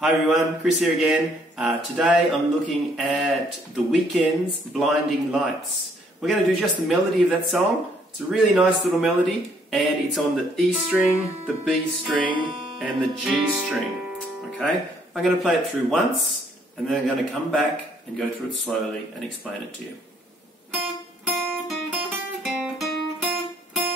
Hi everyone, Chris here again. Uh, today I'm looking at The Weeknd's Blinding Lights. We're going to do just the melody of that song. It's a really nice little melody and it's on the E string, the B string and the G string. Okay, I'm going to play it through once and then I'm going to come back and go through it slowly and explain it to you.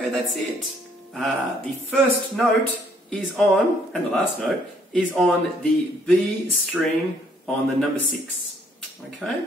Okay, that's it. Uh, the first note is on, and the last note, is on the B string on the number six. Okay?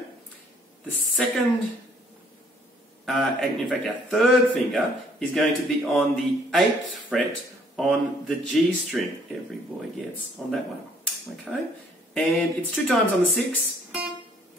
The second, uh, in fact, our third finger is going to be on the eighth fret on the G string. Every boy gets on that one. Okay? And it's two times on the six,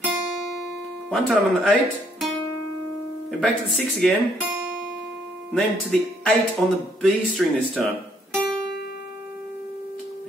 one time on the eight, and back to the six again, and then to the 8 on the B string this time.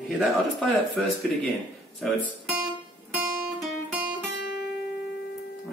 Hear that? I'll just play that first bit again. So it's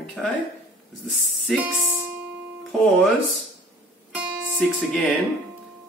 okay. There's the 6, pause, 6 again,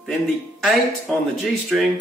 then the 8 on the G string,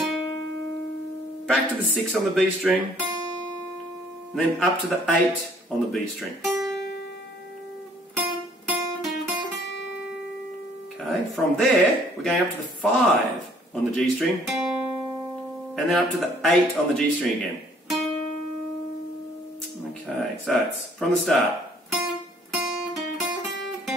back to the 6 on the B string, and then up to the 8 on the B string. Okay, from there, we're going up to the 5 on the G string, and then up to the 8 on the G string again. Okay, so it's from the start.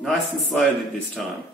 Nice and slowly this time.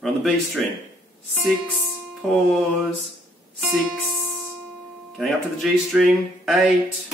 We're on the B string. 6, pause, 6, going up to the G string, 8,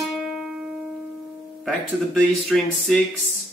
back to the B string, 6,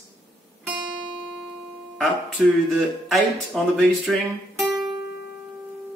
up to the 8 on the B string,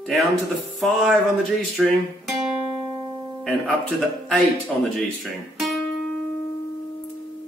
down to the 5 on the G string, and up to the 8 on the G string.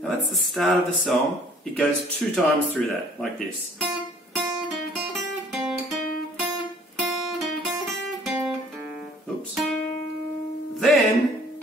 Now that's the start of the song. It goes two times through that, like this. Oops. Then,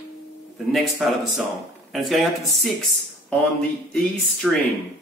the next part of the song. And it's going up to the 6 on the E string.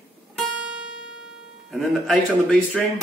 And then the 8 on the B string,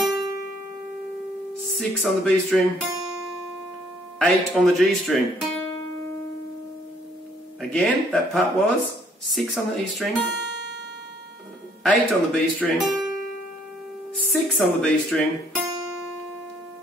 6 on the B string, 8 on the G string. Again, that part was 6 on the E string, 8 on the B string, 6 on the B string,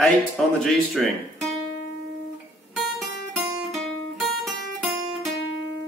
8 on the G string.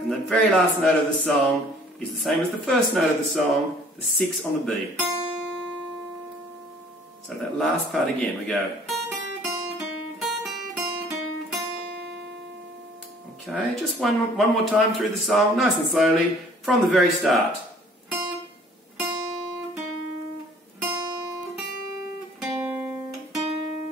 And the very last note of the song is the same as the first note of the song, the 6 on the B. So that last part again, we go. Okay, just one, one more time through the song, nice and slowly, from the very start.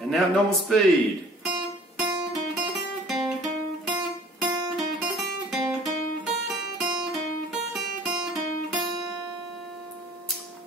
And now at normal speed.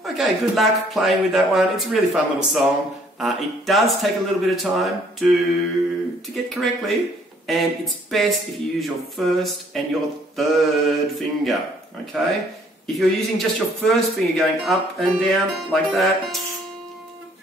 Okay, good luck playing with that one. It's a really fun little song. Uh, it does take a little bit of time to, to get correctly, and it's best if you use your first and your third finger, okay? If you're using just your first finger going up and down like that,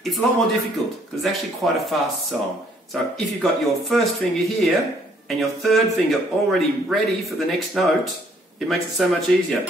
it's a lot more difficult because it's actually quite a fast song. So if you've got your first finger here and your third finger already ready for the next note, it makes it so much easier.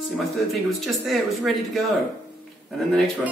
See, my third finger was just there, it was ready to go. And then the next one.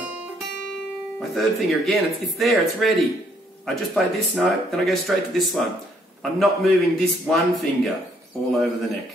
My third finger again, it's, it's there, it's ready. I just played this note, then I go straight to this one. I'm not moving this one finger all over the neck.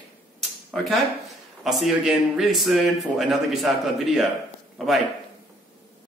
Okay? I'll see you again really soon for another Guitar Club video. Bye bye.